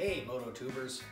Hey Moto Tubers,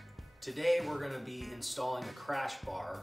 today we're going to be installing a crash bar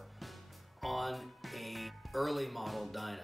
on a early model Dyna.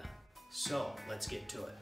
So let's get to it.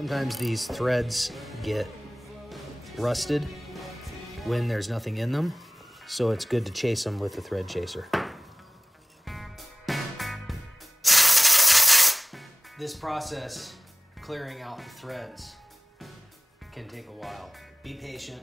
Sometimes these threads get rusted when there's nothing in them, so it's good to chase them with the thread chaser. This process, clearing out the threads, can take a while. Be patient,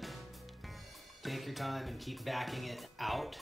take your time and keep backing it out.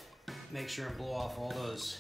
Make sure and blow off all those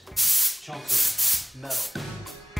chunks of metal.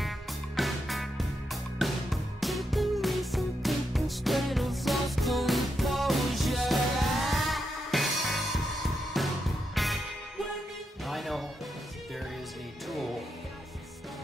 A tool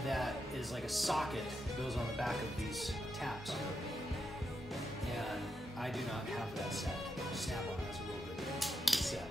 that is like a socket that goes on the back of these taps. And I do not have that set. Snap-on has a real good set.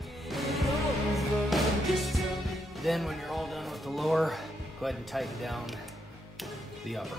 Then when you're all done with the lower, go ahead and tighten down the upper.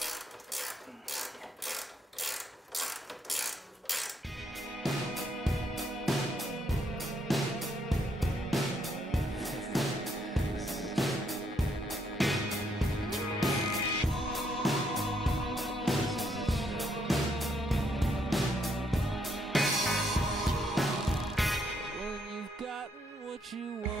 是我